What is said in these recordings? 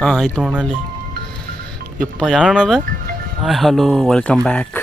ಹಾಂ, ಆಯ್ತು ಅಣ್ಣಲ್ಲಿ ಯಪ್ಪ ಯಾಣದ ಹಾಯ್, ಹಲೋ, ವೆಲ್ಕಮ್ ಬ್ಯಾಕ್.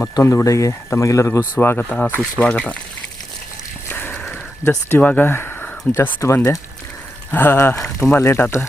ಮತ್ತೊಂದು ವಿಡಿಯೋಗೆ ತಮಗೆಲ್ಲರಿಗೂ ಸ್ವಾಗತ, ಸುಸ್ವಾಗತ. ಜಸ್ಟ್ ಇವಾಗ, ಜಸ್ಟ್ ಬಂದೆ. ತುಂಬ ಲೇಟ್ ಆಯ್ತು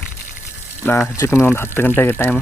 ನಾ ಹೆಚ್ಚು ಕಮ್ಮಿ ಒಂದು ಹತ್ತು ಗಂಟೆಗೆ ಟೈಮ್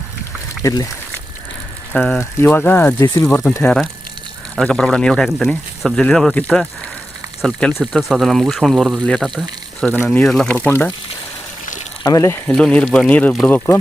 ಇರಲಿ. ಇವಾಗ ಜೆ ಸಿ ಬಿ ಬರ್ತಂತ ಹೇಳ್ಯಾರ. ಅದಕ್ಕೆ ಬಡ ಬಡ ನೀರು ಹಾಕಂತೀನಿ ಸ್ವಲ್ಪ ಜಲ್ದಿನ ಬರೋಕಿತ್ತು ಸ್ವಲ್ಪ ಕೆಲಸ ಇತ್ತು ಸೊ ಅದನ್ನು ಮುಗಿಸ್ಕೊಂಡು ಬರೋದು ಲೇಟ್ ಆಯ್ತು ಸೊ ಇದನ್ನು ನೀರೆಲ್ಲ ಹೊಡ್ಕೊಂಡು. ಆಮೇಲೆ ಇಲ್ಲೂ ನೀರು ಬ ನೀರು ಬಿಡ್ಬೇಕು.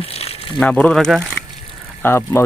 ನಾ ಬರೋದ್ರಾಗ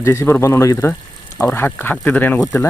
ಜೆ ಸಿ ಬರ್ ಬಂದು ಹೋಗಿದ್ರು ಅವ್ರು ಹಾಕಿ ಹಾಕ್ತಿದ್ರು ಏನೋ ಗೊತ್ತಿಲ್ಲ.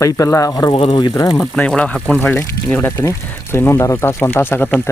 ಪೈಪೆಲ್ಲ ಹೊರಗೆ ಹೋಗೋದು ಹೋಗಿದ್ರು. ಮತ್ತು ನಾ ಒಳಗೆ ಹಾಕ್ಕೊಂಡು ಹೊಳ್ಳಿ ನೀರು ಹೊಡ್ಯಾತೀನಿ. ಸೊ ಇನ್ನೊಂದು ಅರ್ಧ ತಾಸು, ಒಂದು ತಾಸು ಆಗತ್ತಂತ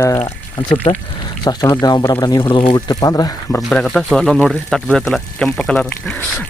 ಅನ್ಸುತ್ತೆ. ಸೊ ಅಷ್ಟೊಂದು ನಾವು ಬಡ ನೀರು ಹೊಡೆದು ಹೋಗ್ಬಿಟ್ಟಪ್ಪ ಅಂದ್ರೆ ಬರಬ್ಬರಿ ಆಗುತ್ತೆ. ಸೊ ಅಲ್ಲೊಂದು ನೋಡಿರಿ ತಟ್ಟು ಬಿದ್ದೈತಲ್ಲ, ಕೆಂಪು ಕಲರ್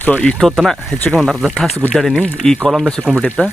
ಸೊ ಇಷ್ಟೊತ್ತನ ಹೆಚ್ಚಿಗೆ ಒಂದು ಅರ್ಧ ತಾಸು ಗುದ್ದಾಡೀನಿ. ಈ ಕಾಲಮ್ದಾಗ ಸಿಕ್ಕೊಂಡ್ಬಿಟ್ಟಿತ್ತು.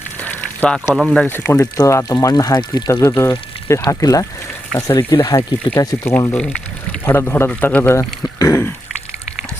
ಸೊ ಆ ಕಾಲಮ್ದಾಗ ಸಿಕ್ಕೊಂಡಿತ್ತು ಅದು ಮಣ್ಣು ಹಾಕಿ ತೆಗೆದು ಹಾಕಿಲ್ಲ. ಸಲಿಕಿಲಿ ಹಾಕಿ ಪಿಕಾಸಿ ತೊಗೊಂಡು ಹೊಡೆದು ಹೊಡೆದು ತೆಗೆದು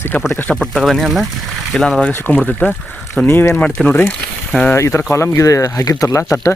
ಸಿಕ್ಕಾಪಟ್ಟೆ ಕಷ್ಟಪಟ್ಟು ತಗದನೇ ಅನ್ನ. ಇಲ್ಲ ಅವಾಗ ಸಿಕ್ಕೊಂಡ್ಬಿಡ್ತಿತ್ತು ಸೊ ನೀವೇನು ಮಾಡ್ತೀರಿ ನೋಡ್ರಿ? ಈ ಥರ ಕಾಲಮ್ಗೆ ಹಾಕಿರ್ತಾರಲ್ಲ, ತಟ್ಟು,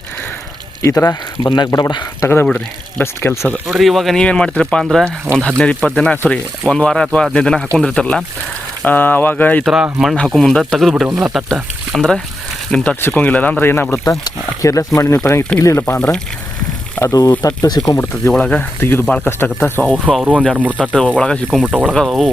ಈ ಥರ ಬಂದಾಗ ಬಡ ಬಡ ತೆಗೆದ ಬಿಡ್ರಿ. ಬೆಸ್ಟ್ ಕೆಲಸ ಅದು. ನೋಡ್ರಿ, ಇವಾಗ ನೀವೇನು ಮಾಡ್ತೀರಪ್ಪ ಅಂದ್ರೆ ಒಂದು ಹದಿನೈದು, ಇಪ್ಪತ್ತು ದಿನ ಸಾರಿ ಒಂದು ವಾರ ಅಥವಾ ಹದಿನೈದು ದಿನ ಹಾಕೊಂಡಿರ್ತಾರಲ್ಲ ಅವಾಗ ಈ ಥರ ಮಣ್ಣು ಹಾಕೋ ಮುಂದೆ ತೆಗೆದು ಬಿಡ್ರಿ ಒಂದಲ್ಲ ತಟ್ಟು. ಅಂದ್ರೆ ನಿಮ್ಮ ತಟ್ಟು ಸಿಕ್ಕೋಂಗಿಲ್ಲ ಅಂದ್ರೆ ಏನಾಗ್ಬಿಡುತ್ತೆ? ಕೇರ್ಲೆಸ್ ಮಾಡಿ ನೀವು ತಗೊಂಡು ತೆಗಿಲಿಲ್ಲಪ್ಪ ಅಂದ್ರೆ ಅದು ತಟ್ಟು ಸಿಕ್ಕೊಂಬಿಡ್ತದೆ ಒಳಗೆ. ತೆಗಿಯೋದು ಭಾಳ ಕಷ್ಟ ಆಗುತ್ತೆ. ಸೊ ಅವರು ಅವರು ಒಂದು ಎರಡು ಮೂರು ತಟ್ಟು ಒಳಗೆ ಸಿಕ್ಕೊಂಬಿಟ್ಟು ಒಳಗೆ ಅವು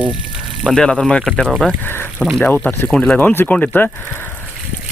ಬಂದೇ ಅಲ್ಲ, ಅದ್ರ ಮ್ಯಾಗೆ ಕಟ್ಟಿರೋರು. ಸೊ ನಮ್ದು ಯಾವ ತಟ್ಟು ಸಿಕ್ಕೊಂಡಿಲ್ಲ. ಇದೊಂದು ಸಿಕ್ಕೊಂಡಿತ್ತು.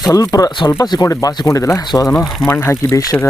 ಸ್ವಲ್ಪ ಸ್ವಲ್ಪ ಸಿಕ್ಕೊಂಡಿದ್ದು ಭಾಳ ಸಿಕ್ಕೊಂಡಿದ್ದಿಲ್ಲ. ಸೊ ಅದನ್ನು ಮಣ್ಣು ಹಾಕಿ ಬೇಷಾಗ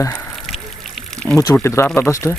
ಮುಚ್ಚಿಬಿಟ್ಟಿದ್ರು ಅರ್ಧದಷ್ಟು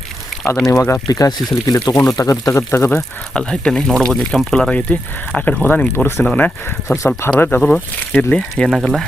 ಅದನ್ನು ಇವಾಗ ಪಿಕಾಸಿ ಸಲಿಕಿಲಿ ತೊಗೊಂಡು ತೆಗೆದು ತೆಗೆದು ತೆಗೆದು ಅಲ್ಲಿ ಹಾಕ್ತೇನೆ. ನೋಡ್ಬೋದು ನೀವು ಕೆಂಪು ಕಲರ್ ಆಗೈತಿ. ಆ ಕಡೆ ಹೋದ, ನಿಮ್ಗೆ ತೋರಿಸ್ತೀನಿ ಅದನ್ನೇ ಸ್ವಲ್ಪ ಸ್ವಲ್ಪ ಹರಿದೈತೆ ಅದರು ಇರಲಿ, ಏನಾಗಲ್ಲ.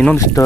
ಇನ್ನೊಂದಿಷ್ಟು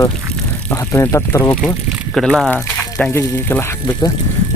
ಹತ್ತನೇ ತಟ್ಟು ತರಬೇಕು. ಈ ಕಡೆಲ್ಲ ಟ್ಯಾಂಕಿಗೆ ಗಿಂಕಿಗೆಲ್ಲ ಹಾಕಬೇಕು.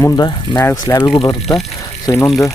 ಮುಂದೆ ಮ್ಯಾಗ ಸ್ಲ್ಯಾಬಿಗೂ ಬರುತ್ತೆ. ಸೊ ಇನ್ನೊಂದು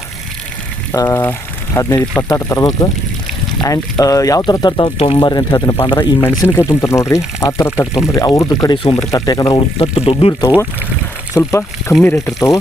ಹದಿನೈದು ಇಪ್ಪತ್ತು ತಟ್ಟು ತರಬೇಕು ಆ್ಯಂಡ್ ಯಾವ ಥರ ತಟ್ಟು ತಾವು ತೊಗೊಂಬರ್ರಿ ಅಂತ ಹೇಳ್ತೀನಪ್ಪ ಅಂದ್ರೆ, ಈ ಮೆಣಸಿನಕಾಯಿ ತುಂಬ್ತಾರೆ ನೋಡ್ರಿ, ಆ ಥರ ತಟ್ಟು ತೊಂಬರ್ರಿ ಅವ್ರದ್ದು ಕಡೆ ತೊಗೊಂಬರ್ರಿ ತಟ್ಟು ಯಾಕಂದ್ರೆ ಅವ್ರದ್ದು ತಟ್ಟು ದೊಡ್ಡ ಇರ್ತಾವೆ. ಸ್ವಲ್ಪ ಕಮ್ಮಿ ರೇಟ್ ಇರ್ತಾವೆ.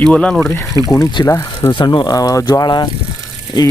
ಇವೆಲ್ಲ ನೋಡ್ರಿ, ಈ ಗುಣಿಚೀಲ ಸಣ್ಣ ಜೋಳ ಈ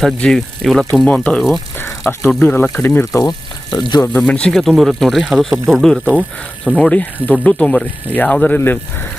ಸಜ್ಜಿ, ಇವೆಲ್ಲ ತುಂಬುವಂಥವು ಇವು. ಅಷ್ಟು ದೊಡ್ಡ ಇರಲ್ಲ, ಕಡಿಮೆ ಇರ್ತಾವೆ. ಜೋ, ಮೆಣಸಿನ್ಕಾಯಿ ತುಂಬ ಇರುತ್ತೆ ನೋಡ್ರಿ, ಅದು ಸ್ವಲ್ಪ ದೊಡ್ಡ ಇರ್ತಾವೆ. ಸೊ, ನೋಡಿ, ದೊಡ್ಡ ತೊಂಬರ್ರಿ. ಯಾವುದರಲ್ಲಿ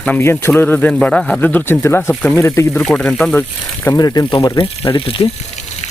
ನಮ್ಗೇನು ಚಲೋ ಇರೋದೇನು ಬೇಡ ಅದಿದ್ರು ಚಿಂತಿಲ್ಲ, ಸ್ವಲ್ಪ ಕಮ್ಮಿ ರೇಟಿಗೆ ಇದ್ರು ಕೊಡ್ರಿ ಅಂತಂದು ಕಮ್ಮಿ ರೇಟಿನ ತೊಂಬರ್ರಿ. ನಡೀತೈತಿ.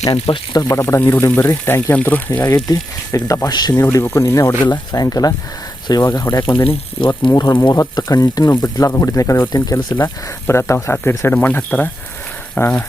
ನಾನು ಫಸ್ಟ್ ಬಡ ಬಡ ನೀರು ಹೊಡಿಂಬರ್ರಿ ಟ್ಯಾಂಕಿ ಅಂತರು. ಹೀಗಾಗೈತಿ. ಈಗ ದಬಾಶ್ ನೀರು ಹೊಡಿಬೇಕು, ನಿನ್ನೆ ಹೊಡೆದಿಲ್ಲ, ಸಾಯಂಕಾಲ. ಸೊ ಇವಾಗ ಹೊಡ್ಯಾಕೆ ಬಂದೀನಿ. ಇವತ್ತು ಮೂರು ಮೂರು ಹೊತ್ತು ಕಂಟಿನ್ಯೂ ಬಿಡ್ಲಾರ್ದು ಹೊಡಿತೀನಿ. ಯಾಕಂದ್ರೆ ಇವತ್ತೇನು ಕೆಲಸ ಇಲ್ಲ. ಬರೀ ತಾವು ಆ ಕಡೆ ಸೈಡ್ ಮಣ್ಣು ಹಾಕ್ತಾರೆ.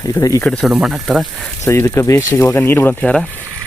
ಈ ಕಡೆ ಈ ಕಡೆ ಸೈಡ್ ಮಣ್ಣು ಹಾಕ್ತಾರೆ. ಸೊ ಇದಕ್ಕೆ ಬೇಸಿಗೆ ಇವಾಗ ನೀರು ಬಿಡೋಂತ ಅಂತ ಹೇಳ್ಯಾರ.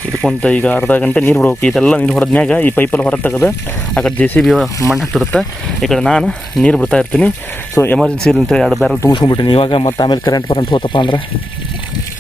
ಇದಕ್ಕೊಂತ ಈಗ ಅರ್ಧ ಗಂಟೆ ನೀರು ಬಿಡ್ಬೇಕು. ಇದೆಲ್ಲ ನೀರು ಹೊಡೆದ್ಮ್ಯಾಗ ಈ ಪೈಪಲ್ಲಿ ಹೊರ ತೆಗೆದು ಆ ಕಡೆ ಜೆ ಸಿ ಬಿ ಮಣ್ಣು ಹಾಕ್ತಿರುತ್ತೆ. ಈ ಕಡೆ ನಾನು ನೀರು ಬಿಡ್ತಾ ಇರ್ತೀನಿ. ಸೊ ಎಮರ್ಜೆನ್ಸಿ ಅಂತ ಎರಡು ಬ್ಯಾರಲ್ ತುಂಬಿಸ್ಕೊಂಡ್ಬಿಟ್ಟಿನಿ. ಇವಾಗ ಮತ್ತು ಆಮೇಲೆ ಕರೆಂಟ್ ಕರೆಂಟ್ ಹೋತಪ್ಪ ಅಂದ್ರೆ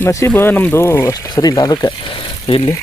ನಸೀಬ ನಮ್ಮದು ಅಷ್ಟು ಸರಿ ಇಲ್ಲ ಅದಕ್ಕೆ. ಇಲ್ಲಿ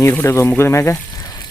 ನೀರು ಹೊಡೆಯೋದು ಮುಗಿದ ಮ್ಯಾಗ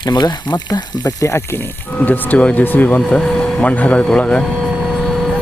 ನಿಮಗೆ ಮತ್ತೆ ಬಟ್ಟೆ ಹಾಕ್ತೀನಿ ಜಸ್ಟ್ ಇವಾಗ ಜೆ ಸಿ ಬಿ ಬಂತು ಮಣ್ಣು ಹಾಕೈತೆ ಒಳಗೆ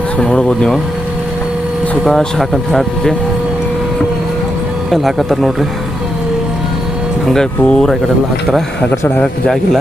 ಸೊ ನೋಡ್ಬೋದು ನೀವು. ಸುಖಾಶ್ ಹಾಕಂತ ಹಾಕ್ತೈತಿ ಎಲ್ಲ ಹಾಕತ್ತಾರೆ ನೋಡ್ರಿ. ಹಂಗಾಗಿ ಪೂರ ಈ ಕಡೆ ಎಲ್ಲ ಹಾಕ್ತಾರೆ. ಆ ಕಡೆ ಸೈಡ್ ಹಾಕಕ್ಕೆ ಜಾಗಿಲ್ಲ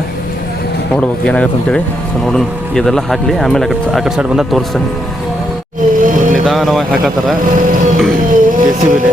ನೋಡ್ಬೇಕು ಏನಾಗುತ್ತೆ ಅಂತೇಳಿ. ಸೊ ನೋಡೋಣ. ಇದೆಲ್ಲ ಹಾಕಲಿ. ಆಮೇಲೆ ಆ ಕಡೆ ಆ ಸೈಡ್ ಬಂದಾಗ ತೋರಿಸ್ತೇನೆ. ನಿಧಾನವಾಗಿ ಹಾಕತ್ತಾರ. ಜೆ ಸಿ ಬಿಲಿ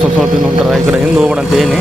ಸೊ ಸ್ವಲ್ಪ ಹೊಂಟಾರ ಈ ಕಡೆ ಹಿಂದೆ ಹೋಗೋಣ ಅಂತ ಏನಿ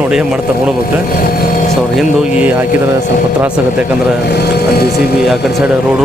ನೋಡಿ ಏನು ಮಾಡ್ತಾರೆ ನೋಡ್ಬೇಕು. ಸೊ ಅವ್ರು ಹಿಂದೆ ಹೋಗಿ ಹಾಕಿದ್ರೆ ಸ್ವಲ್ಪ ತ್ರಾಸ ಆಗುತ್ತೆ. ಯಾಕಂದ್ರೆ ಜೆ ಸಿ ಬಿ ಆ ಕಡೆ ಸೈಡ್ ರೋಡ್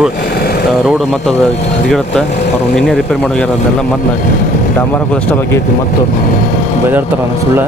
ರೋಡ್ ಮತ್ತು ಅದು ಹರಿಗಿಡುತ್ತೆ. ಅವ್ರು ನಿನ್ನೆ ರಿಪೇರ್ ಮಾಡೋಗ್ಯಾರ ಅದನ್ನೆಲ್ಲ ಮತ್ತು ಡಾಂಬರ್ ಹಾಕೋದು ಅಷ್ಟೇ ಬಗ್ಗೆ ಐತಿ. ಮತ್ತು ಬೈದಾಡ್ತಾರೆ ಅನ್ನೋ ಸುಳ್ಳ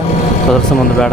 ಅದ್ರ ಸಂಬಂಧ ಬೇಡ.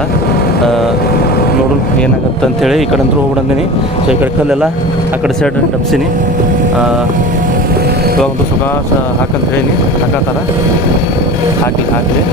ನೋಡು ಏನಾಗುತ್ತೆ ಅಂತೇಳಿ ಈ ಕಡೆ ಅಂತೂ ಹೋಗ್ಬಿಡಂದಿನಿ ಸೊ ಈ ಕಡೆ ಕಲ್ಲೆಲ್ಲ ಆ ಕಡೆ ಸೈಡ್ ಡಬ್ಸಿನಿ ಇವಾಗ ಒಂದು ಹಾಕಂತ ಹೇಳೀನಿ. ಹಾಕತ್ತಾರ. ಹಾಕಲಿ ಹಾಕಲಿ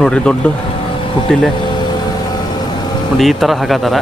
ನೋಡ್ರಿ, ದೊಡ್ಡ ಹುಟ್ಟಿಲೆ. ನೋಡಿ, ಈ ಥರ ಹಾಕತ್ತಾರ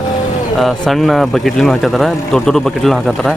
ಸಣ್ಣ ಬಕೆಟ್ಲಿನೂ ಹಾಕತ್ತಾರ ದೊಡ್ಡ ದೊಡ್ಡ ಬಕೆಟ್ಲಿನೂ ಹಾಕತ್ತಾರ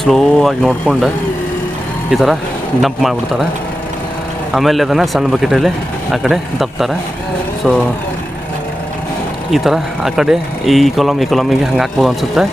ಸ್ಲೋ ಆಗಿ ನೋಡ್ಕೊಂಡು ಈ ಥರ ಡಂಪ್ ಮಾಡಿಬಿಡ್ತಾರೆ. ಆಮೇಲೆ ಅದನ್ನು ಸಣ್ಣ ಬಕೆಟಲ್ಲಿ ಆ ಕಡೆ ದಪ್ತಾರೆ. ಸೊ ಈ ಥರ ಆ ಕಡೆ, ಈ ಕೊಲಮ್ ಈ ಕೊಲಮಿಗೆ ಹಂಗೆ ಹಾಕ್ಬೋದು ಅನಿಸುತ್ತೆ.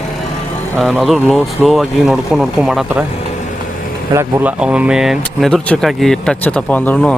ಅದು ಲೋ ಸ್ಲೋ ಆಗಿ ನೋಡ್ಕೊಂಡು ನೋಡ್ಕೊಂಡು ಮಾಡತ್ತಾರ. ಹೇಳಕ್ಕೆ ಬರಲ್ಲ. ಒಮ್ಮೊಮ್ಮೆ ನೆದುರು ಚಕ್ಕಾಗಿ ಟಚ್ ಆತಪ್ಪ ಅಂದ್ರೂ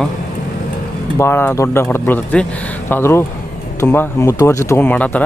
ಭಾಳ ದೊಡ್ಡ ಹೊಡೆದು ಬೀಳ್ತೈತಿ. ಆದರೂ ತುಂಬ ಮುತುವರ್ಜಿ ತೊಗೊಂಡು ಮಾಡತ್ತಾರ.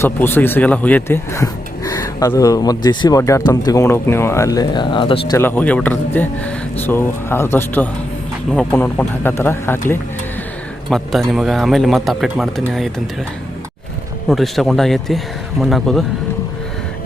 ಸ್ವಲ್ಪ ಉಸುಗಿಸಿಗೆಲ್ಲ ಹೋಗೈತಿ. ಅದು ಮತ್ತು ಜೆ ಸಿ ಒಡ್ಡಾಡ್ತಂತ ತಿಗೊಂಡ್ಬಿಡ್ಬೇಕು ನೀವು. ಅಲ್ಲಿ ಆದಷ್ಟೆಲ್ಲ ಹೋಗೇ ಬಿಟ್ಟಿರ್ತೈತಿ. ಸೊ ಆದಷ್ಟು ನೋಡ್ಕೊಂಡು ನೋಡ್ಕೊಂಡು ಹಾಕತ್ತಾರ. ಹಾಕಲಿ. ಮತ್ತು ನಿಮಗೆ ಆಮೇಲೆ ಮತ್ತೆ ಅಪ್ಡೇಟ್ ಮಾಡ್ತೀನಿ ಆಗೈತೆ ಅಂತೇಳಿ. ನೋಡ್ರಿ, ಇಷ್ಟ ಕೊಂಡಾಗೈತಿ ಮಣ್ಣು ಹಾಕೋದು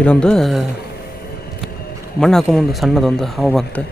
ಇಲ್ಲೊಂದು ಮಣ್ಣು ಹಾಕೊಂಬಂದು ಸಣ್ಣದೊಂದು ಹಾವು ಬಂತು.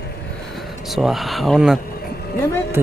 ಸೊ ಆ ಹಾವನ್ನ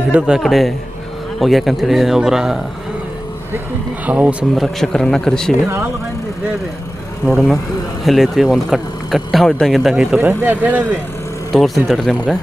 ಹಿಡಿದ ಆ ಕಡೆ ಒಗ್ಯಾಕಂತೇಳಿ ಒಬ್ಬರ ಹಾವು ಸಂರಕ್ಷಕರನ್ನು ಕರೆಸಿವಿ ನೋಡೋಣ ಎಲ್ಲೈತಿ ಒಂದು ಕಟ್, ಕಟ್ಟ ಹಾವು ಇದ್ದಂಗೆ ಇದ್ದಂಗೆ ಐತದ. ತೋರಿಸ್ತೀನಿ ತಡ್ರಿ ನಿಮ್ಗೆ.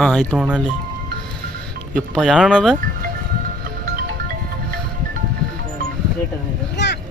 ಹಾಂ ಆಯ್ತು ಅಣ್ಣ ಅಲ್ಲಿ ಯಪ್ಪ ಯಾಣದ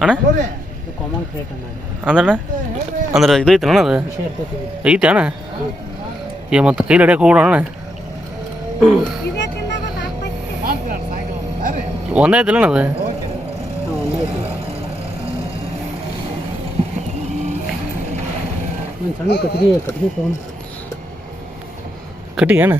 ಅಣ್ಣ ಅಂದ್ರಣ್ಣ ಅಂದ್ರೆ ಇದು ಐತೆ ಅಣ್ಣ ಅದು ಐತೆ ಅಣ್ಣ ಏ ಮತ್ತೆ ಕೈಲಿ ಹೊಡ್ಯಕ್ಕೆ ಹೋಗೋಣ ಅಣ್ಣ ಒಂದೇ ಐತಿಲ್ಲ ಅಣ್ಣ ಅದು ಸಣ್ಣ ಕಟ್ಟಿಗೆ ಕಟ್ಟಿಗೆ ಕಟ್ಟಿಗೆ ಅಣ್ಣ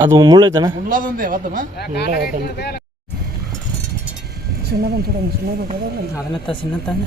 ಅದು ಮುಳ್ಳೈತಣ್ಣ ಅದನ್ನತ್ತ ಯಾರು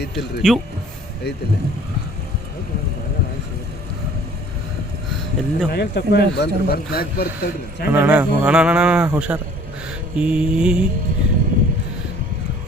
ಐತಿಲ್ರಿ ಇವು ಐತಿಲ್ಲ ಎಲ್ಲೋ? ಬಂದ್ರಿ ಬರ್ತ ನಾಲ್ಕು ಅಣ್ಣ ಅಣ್ಣ ಹ್ಞೂ, ಅಣ್ಣ ಅಣ್ಣ ಅಣ್ಣ ಹುಷಾರು. ಈ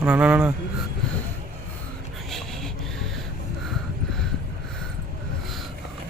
ಅಣ್ಣ?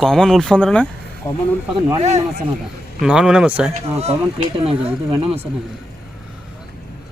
ಕಾಮನ್ ಉಲ್ಫ್ ಅಂದ್ರಣ್ಣ ಕಾಮನ್ ಉಲ್ಫ್ ಅದು ನಾನ್ ವೆನಮಸ್ ಅನ್ನೋದು ನಾನ್ ವೆನಮಸ್ ಹಾಂ ಕಾಮನ್ ಕ್ರಿಯೇಟ್ ಅನ್ನೋದು ಇದು. ವೆನಮಸ್ ಅನ್ನೋದು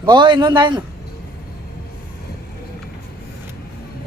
ಬೋ ಇನ್ನೊಂದು ಆಯ್ತು.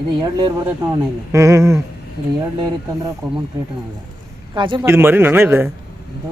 ಇದು ಎರಡು ಲೇಯರ್ ಬರ್ತೈತೆ ನೋಡೋಣ ಇಲ್ಲಿ. ಇದು ಎರಡು ಲೇಯರ್ ಇತ್ತಂದ್ರೆ ಕಾಮನ್ ಕ್ರಿಯೇಟ್ ಅನ್ನೋದು ಇದು ಮರಿ ನನ್ನ ಇದೆ? ಇದು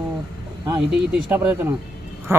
ಹಾಂ ಇದು ಇದು ಇಷ್ಟ ಬರ್ತೈತೆ ನಾವು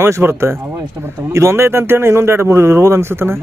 ಎಷ್ಟು ಬರುತ್ತೆ? ಅವ ಎಷ್ಟು ಬರ್ತಾವ ಇದು ಒಂದೇ ಐತೆ ಅಂತೇಳಿ ಇನ್ನೊಂದು ಎರಡು ಮೂರು ಇರ್ಬೋದು ಅನ್ಸುತ್ತಾನೆ?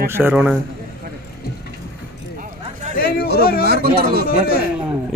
ಹುಷಾರೋಣ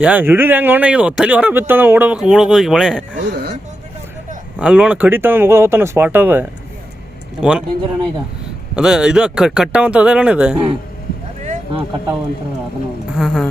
ಯಾ ಹಿಡಿದು ಹೆಂಗೆ ಅಣ್ಣ ಇದು ತಲೆ ಹೊರ ಬಿತ್ತಂದ್ರೆ ಓಡಬೇಕು ಓಡೋದು ಈಗ ಬಳೆ ಅಲ್ಲಿ ನೋಡ ಕಡಿತಂದ್ರೆ ಮುಗಿದ ಹೋಗ್ತಾನೆ ಸ್ಪಾಟ್ ಅದ. ಒನ್ ಅದ ಇದು ಕಟ್ಟಾವಂತ ಅದ ಅಣ್ಣ ಇದು? ಹಾಂ ಹಾಂ.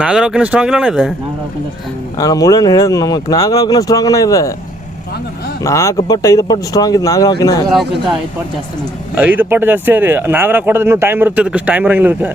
ನಾಗರಾವ್ಕಿನ ಸ್ಟ್ರಾಂಗ್ ಇಲ್ಲ ಇದೆ? ಇದು ನಾಗರಾವ್ಕಿಂತ ಹೇಳ ನಮ್ಮ ಮುಳ್ಳಣ್ಣ ಹೇಳಿದ್ ನಮಗೆ ನಾಗರಾವ್ಕಿನ ಸ್ಟ್ರಾಂಗ್ ಅಣ್ಣ ಇದೆ. ನಾಲ್ಕು ಪಟ್ಟು ಐದು ಪಟ್ಟು ಸ್ಟ್ರಾಂಗ್ ಇದೆ ನಾಗರಾವ್ಕಿನ ಐದು ಪಟ್ಟು ಜಾಸ್ತಿ ರೀ ನಾಗರಾವ್ ಕೊಡೋದು ಇನ್ನೂ ಟೈಮ್ ಇರುತ್ತೆ ಇದಕ್ಕೆ ಟೈಮ್ ಇರಂಗಿಲ್ಲ ಇದಕ್ಕೆ.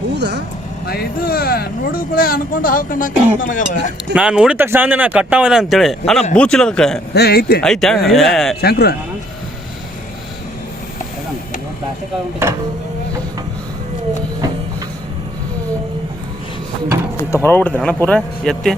ನಾ ನೋಡಿದ ನಾನು ತಕ್ಷಣ ಅಂದೆ ನಾ ಕಟ್ಟಾವ ಇದೆ ಅಂತೇಳಿ. ಅಣ್ಣ ಬೂಚಿಲ್ಲ ಅದಕ್ಕೆ. ಐತೆ? ಐತಿ? ಐತಾ ಶಂಕ್ರ. ಪ್ಲಾಸ್ಟಿಕ್ ಆಗುತ್ತೆ ಇತ್ತ ಹೊರ ಬಿಡ್ತೀನಿ ಅಣ್ಣ ಪೂರ ಎತ್ತಿ.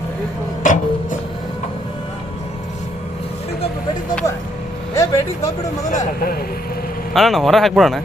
ಅಣ್ಣ ಹೊರ ಹಾಕ್ಬಿಡೋಣ.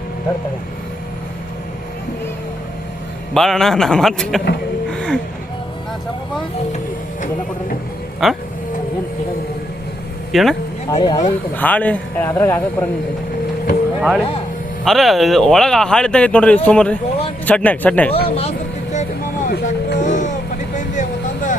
ಭಾಳ ಅಣ್ಣ, ನಾ ಮತ್ತೆ ಏನಣ್ಣ? ಹಾಳೆ. ಹಾಳೆ? ಅದ್ರಾಗ ಹಾಳೆ ಅರೆ ಒಳಗೆ ಹಾಳೆ ಇದ್ದಂಗೆ ಐತೆ ನೋಡ್ರಿ ಸೋಮರ್ರಿ ಚಟ್ನ್ಯಾಗ ಚಟ್ನ್ಯಾಗ ట్రాక్టర్ పనిపోయింది ఉందా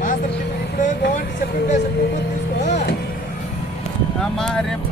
మాస్టర్ ఇప్పుడే బాగుంటే చెప్పండి చెప్పండి తీసుకో రేపు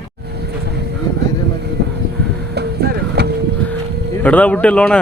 ಹಿಡ್ದ ಬಿಟ್ಟಿಲ್ಲ ಅಣ್ಣ.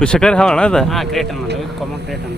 ವಿಷಕಾರಿ ಹಾವ ಅಣ್ಣ ಅದ ಹಾಂ ಕ್ರೇಟ್ ಅನ್ನ ಕಾಮನ್ ಕ್ರೇಟ್ ಅನ್ನ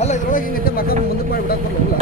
ಅಲ್ಲ ಇದ್ರೊಳಗೆ ಹಿಂಗೈತೆ ಮಕ್ಕ ಮುಂದಕ್ಕೆ ಮಾಡಿ ಬಿಡಕ್ಕೆ ಬರಲ್ಲ.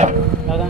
ಹೌದಾ?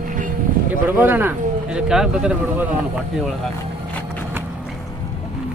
ಬಿಡ್ಬೋದಣ್ಣ? ಇಲ್ಲಿ ಕೆಳಗೆ ಬಿಡ್ಬೋದು ಅವನು ಹೊಟ್ಟೆ ಒಳಗೆ ಹಾಕಿ.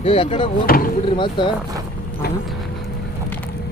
ಏ ಯಾಕಡೆ ಹೋಗಿ ಬಿಡ್ರಿ ಮತ್ತೆ.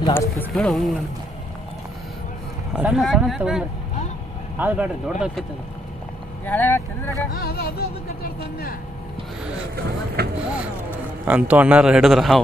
ಲಾಸ್ಟ್ ಸ್ಪೀಡ್ ಹೋಗಿಲ್ಲ ಸಣ್ಣ ಸಣ್ಣ ತಗೊಂಡ್ರಿ ಅದು ಬೇಡ್ರಿ ಅದು. ಅಂತೂ ಅಣ್ಣಾರ ಹಿಡಿದ್ರ ಹಾವ.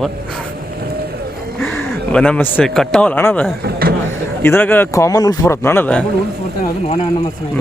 ವನಮಸ್ಸೆ ಕಟ್ಟಾವಲ್ಲ ಅಣ್ಣದ? ಅದ ಇದ್ರಾಗ ಕಾಮನ್ ಉಲ್ಫ್ ಬರುತ್ತೆ ಅಣ್ಣದ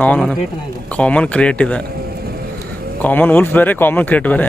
ನಾನ್ ಕಾಮನ್ ಕ್ರಿಯೇಟ್ ಇದೆ. ಕಾಮನ್ ಉಲ್ಫ್ ಬೇರೆ ಕಾಮನ್ ಕ್ರಿಯೇಟ್ ಬೇರೆ.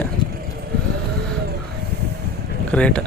ಕ್ರಿಯೇಟ್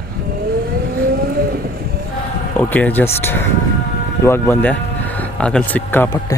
ಓಕೆ ಜಸ್ಟ್ ಇವಾಗ ಬಂದೆ. ಆಗಲ್ಲಿ ಸಿಕ್ಕಾಪಟ್ಟೆ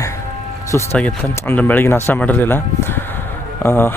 ಸುಸ್ತಾಗಿತ್ತು. ಅಂದ್ರೆ ಬೆಳಗ್ಗೆ ನಾಷ್ಟ ಮಾಡಿರಲಿಲ್ಲ.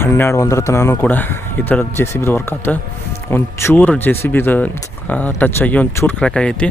ಹನ್ನೆರಡು ಒಂದರ ತನೂ ಕೂಡ ಈ ಥರದ ಜೆ ಸಿ ಬಿದು ವರ್ಕ್ ಆಯ್ತು ಒಂಚೂರು ಜೆ ಸಿ ಬಿದು ಟಚ್ ಆಗಿ ಒಂದು ಚೂರು ಕ್ರ್ಯಾಕ್ ಆಗೈತಿ.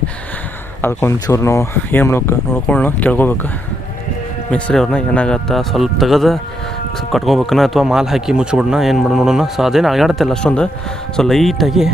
ಅದಕ್ಕೆ ಒಂಚೂರು ನಾವು ಏನು ಮಾಡ್ಬೇಕು? ನೋಡ್ಕೊಳ್ಳೋಣ, ಕೇಳ್ಕೊಬೇಕು. ಮೇಸ್ತ್ರಿ ಅವ್ರನ್ನ ಏನಾಗತ್ತೆ? ಸ್ವಲ್ಪ ತೆಗೆದು ಸ್ವಲ್ಪ ಕಟ್ಕೋಬೇಕನ? ಅಥವಾ ಮಾಲ್ ಹಾಕಿ ಮುಚ್ಚಿಬಿಡೋಣ ಏನು ಮಾಡೋಣ ನೋಡೋಣ? ಸೊ ಅದೇನು ಅಳಗಾಡತ್ತಲ್ಲ ಅಷ್ಟೊಂದು. ಸೊ ಲೈಟಾಗಿ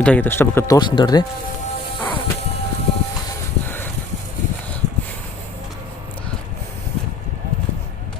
ಇದಾಗಿದೆ, ಅಷ್ಟೇ ಬೇಕಾದ್ರೆ ತೋರಿಸ್ತೀನಿ ತಡ್ರಿ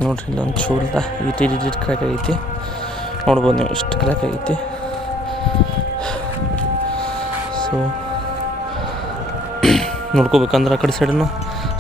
ನೋಡ್ರಿ ಇಲ್ಲೊಂದು ಚೂರ್ದ ಐತಿ ಇಟ್ಟು ಕ್ರ್ಯಾಕ್ ಆಗೈತಿ. ನೋಡ್ಬೋದು ನೀವು ಇಷ್ಟು ಕ್ರ್ಯಾಕ್ ಆಗೈತಿ. ಸೊ ನೋಡ್ಕೋಬೇಕಂದ್ರೆ ಆ ಕಡೆ ಸೈಡನ್ನು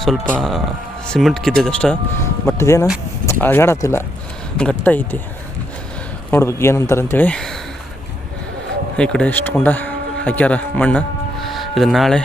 ಸ್ವಲ್ಪ ಸಿಮೆಂಟ್ ಕಿದ್ದೈತೆ ಅಷ್ಟೇ. ಬಟ್ ಇದೇನು ಆಗಾಡತ್ತಿಲ್ಲ ಗಟ್ಟ ಐತಿ. ನೋಡ್ಬೇಕು ಏನಂತಾರೆ ಅಂತೇಳಿ ಈ ಕಡೆ ಇಷ್ಟುಕೊಂಡ ಹಾಕ್ಯಾರ ಮಣ್ಣು. ಇದು ನಾಳೆ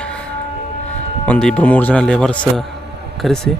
ಒಂದು ಇಬ್ಬರು ಮೂರು ಜನ ಲೇಬರ್ಸ್ ಕರೆಸಿ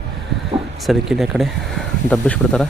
ಸರಿಕಿಲ್ಲ ಆ ಕಡೆ ದಬ್ಬಿಸ್ಬಿಡ್ತಾರೆ.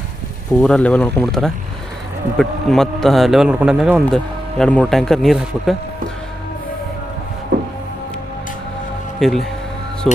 ಪೂರ ಲೆವೆಲ್ ನೋಡ್ಕೊಂಡ್ಬಿಡ್ತಾರೆ. ಬಿಟ್ಟು ಮತ್ತು ಲೆವೆಲ್ ನೋಡ್ಕೊಂಡಾಗ ಒಂದು ಎರಡು ಮೂರು ಟ್ಯಾಂಕರ್ ನೀರು ಹಾಕ್ಬೇಕು. ಇರಲಿ. ಸೊ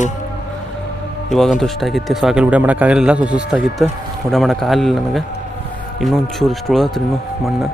ಇವಾಗಂತೂ ಇಷ್ಟ ಆಗಿತ್ತು. ಸೊ ಆಗಲಿ ವಿಡಿಯೋ ಮಾಡೋಕ್ಕಾಗಲಿಲ್ಲ ಸೊ ಸುಸ್ತಾಗಿತ್ತು. ವಿಡಿಯೋ ಮಾಡೋಕ್ಕಾಗಲಿಲ್ಲ ನನಗೆ ಇನ್ನೊಂದು ಚೂರು ಇಷ್ಟು ಉಳ್ದತ್ರಿ ಇನ್ನೂ ಮಣ್ಣು.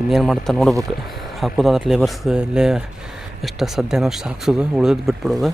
ಇನ್ನೇನು ಮಾಡ್ತಾ ನೋಡ್ಬೇಕು. ಹಾಕೋದಾದ್ರೆ ಲೇಬರ್ಸ್ ಇಲ್ಲೇ ಎಷ್ಟು ಸದ್ಯನೋ ಅಷ್ಟು ಹಾಕ್ಸೋದು ಉಳಿದು ಬಿಟ್ಬಿಡೋದು.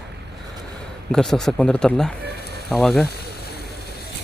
ಗರ್ಸ್ ಹಾಕ್ಸಕ್ಕೆ ಬಂದಿರ್ತಾರಲ್ಲ, ಆವಾಗ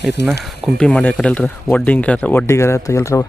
ಇದನ್ನು ಕುಂಪಿ ಮಾಡಿ ಆ ಕಡೆ ಎಲ್ರ ಒಡ್ಡಿಂಗಾರ ಒಡ್ಡಿಗಾರ ಎಲ್ಲರ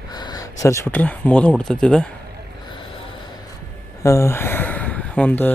ಸರಿಸ್ಬಿಟ್ರೆ ಮೋದ ಹುಡ್ತೈತಿ ಇದು ಒಂದು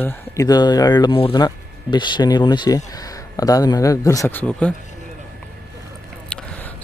ಇದು ಎರಡು ಮೂರು ದಿನ ಬಿಸ್ ನೀರು ಉಣಿಸಿ ಅದಾದ್ಮ್ಯಾಗ ಗರ್ಸ್ ಹಾಕ್ಸ್ಬೇಕು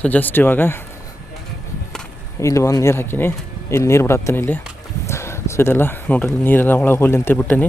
ಸೊ ಜಸ್ಟ್ ಇವಾಗ ಇಲ್ಲಿ ಒಂದು ನೀರು ಹಾಕೀನಿ. ಇಲ್ಲಿ ನೀರು ಬಿಡತ್ತೀನಿ ಇಲ್ಲಿ. ಸೊ ಇದೆಲ್ಲ ನೋಡ್ರಿ ನೀರೆಲ್ಲ ಒಳಗೆ ಹೋಗಿ ಅಂತ ಬಿಟ್ಟೀನಿ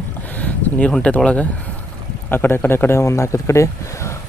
ಸೊ ನೀರು ಹೊಂಟೈತೆ ಒಳಗೆ. ಆ ಕಡೆ ಕಡೆ ಕಡೆ ಒಂದು ನಾಲ್ಕೈದು ಕಡೆ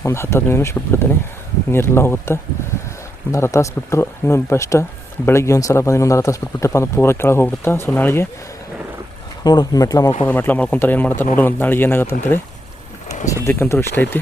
ಒಂದು ಹತ್ತು ಹದಿನೈದು ನಿಮಿಷ ಬಿಟ್ಬಿಡ್ತೀನಿ. ನೀರೆಲ್ಲ ಹೋಗುತ್ತೆ. ಒಂದು ಅರ್ಧ ತಾಸು ಬಿಟ್ಟರು ಇನ್ನೂ ಬೆಸ್ಟ್ ಬೆಳಗ್ಗೆ ಒಂದು ಸಲ ಬಂದು ಇನ್ನೊಂದು ಅರ್ಧ ತಾಸು ಬಿಟ್ಬಿಟ್ಟಪ್ಪ ಅಂದ್ರೆ ಪೂರ ಕೆಳಗೆ ಹೋಗ್ಬಿಡುತ್ತೆ. ಸೊ ನಾಳೆಗೆ ನೋಡು, ಮೆಟ್ಲ ಮಾಡ್ಕೊಂಡ್ರೆ ಮೆಟ್ಲ ಮಾಡ್ಕೊತಾರೆ, ಏನು ಮಾಡ್ತಾರೆ ಮತ್ತು ನಾಳೆಗೆ ಏನಾಗುತ್ತೆ ಅಂತೇಳಿ. ಸದ್ಯಕ್ಕಂತೂ ಇಷ್ಟ ಐತಿ.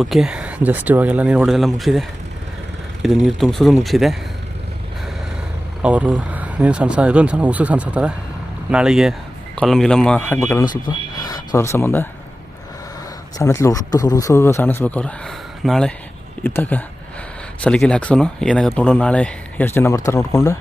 ಓಕೆ ಜಸ್ಟ್ ಇವಾಗೆಲ್ಲ ನೀರು ಹೊಡೆದೆಲ್ಲ ಮುಗಿಸಿದೆ. ಇದು ನೀರು ತುಂಬಿಸೋದು ಮುಗಿಸಿದೆ. ಅವರು ನೀರು ಸಣ್ಣ ಇದೊಂದು ಸಣ್ಣ ಉಸುಕು ಸಣ್ಣ ನಾಳೆಗೆ ಕಾಲಮ್ ಗಿಲಮ್ ಹಾಕ್ಬೇಕಲ್ಲ ಸ್ವಲ್ಪ ಸೊ ಅದ್ರ ಸಂಬಂಧ ಸಣ್ಣಸ್ಲು ಅಷ್ಟು ಸುರುಸು ಸಣಿಸ್ಬೇಕು ಅವ್ರು. ನಾಳೆ ಇತ್ತಾಗ ಸಲಿಗೆಲಿ ಹಾಕ್ಸೋನು, ಏನಾಗತ್ತೆ ನೋಡೋಣ ನಾಳೆ ಎಷ್ಟು ಜನ ಬರ್ತಾರೆ ನೋಡಿಕೊಂಡು.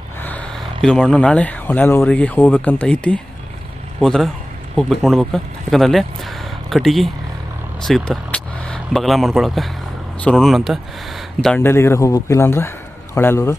ಇದು ಮಾಡೋಣ, ನಾಳೆ ಹೊಲಾಲವರಿಗೆ ಹೋಗ್ಬೇಕಂತ ಐತಿ. ಹೋದ್ರೆ ಹೋಗ್ಬೇಕು ನೋಡ್ಬೇಕು. ಯಾಕಂದ್ರೆ ಅಲ್ಲೇ ಕಟ್ಟಿಗೆ ಸಿಗುತ್ತೆ, ಬಗಲ ಮಾಡ್ಕೊಳಕ್ಕೆ. ಸೊ ನೋಡೋಣಂತ. ದಾಂಡೇಲಿಗೆ ಹೋಗ್ಬೇಕು ಇಲ್ಲಾಂದ್ರೆ ಹೊಳ್ಯಾಲೂರು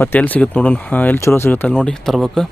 ಮತ್ತು ಎಲ್ಲಿ ಸಿಗುತ್ತೆ ನೋಡೋಣ. ಎಲ್ಲಿ ಚಲೋ ಸಿಗುತ್ತೆ ನೋಡಿ ತರಬೇಕು.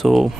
ಸೊ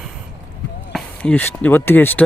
ಇಷ್ಟು, ಇವತ್ತಿಗೆ ಇಷ್ಟ.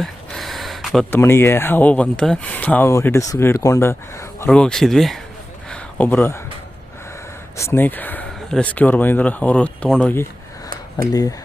ಇವತ್ತು ಮನೆಗೆ ಹಾವು ಬಂತ. ಹಾವು ಹಿಡಿಸ್, ಹಿಡ್ಕೊಂಡು ಹೊರಗೆ ಹೋಗಿಸಿದ್ವಿ. ಒಬ್ಬರು ಸ್ನೇಕ್ ಅವ್ರು ಬಂದಿದ್ರು. ಅವರು ತೊಗೊಂಡೋಗಿ ಅಲ್ಲಿ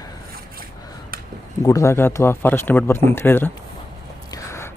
ಗುಡ್ದಾಗ ಅಥವಾ ಫಾರೆಸ್ಟ್ ಬಿಟ್ಟು ಬರ್ತೀನಿ ಅಂತ ಹೇಳಿದ್ರು.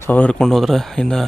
ಸೊ ಅವ್ರು ಹಿಡ್ಕೊಂಡು ಹೋದ್ರೆ. ಇನ್ನು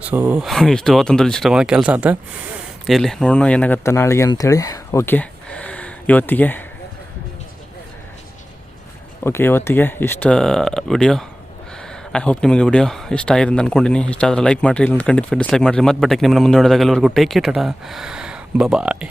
ಸೊ ಇಷ್ಟು ಹೋತಂದ್ರೆ ಇಷ್ಟ ಕೆಲಸ ಆತ. ಇಲ್ಲಿ ನೋಡೋಣ ಏನಾಗತ್ತೆ ನಾಳೆಗೆ ಅಂಥೇಳಿ ಓಕೆ ಇವತ್ತಿಗೆ? ಓಕೆ ಇವತ್ತಿಗೆ ಇಷ್ಟು ವಿಡಿಯೋ ಐ ಹೋಪ್ ನಿಮಗೆ ವಿಡಿಯೋ ಇಷ್ಟ ಆಗಿದೆ ಅಂತ ಅಂದ್ಕೊಂಡಿನಿ ಇಷ್ಟ ಆದರೆ ಲೈಕ್ ಮಾಡಿರಿ ಇಲ್ಲ ಖಂಡಿತ ಡಿಸ್ಲೈಕ್ ಮಾಡಿರಿ. ಮತ್ತೆ ಬಟ್ಟೆಗೆ ನಿಮ್ಮನ್ನು ಮುಂದೆ ನೋಡಿದಾಗ ಎಲ್ಲರಿಗೂ ಟೇಕ್ ಇಟ್ ಟಾಟಾ. ಬಾಯ್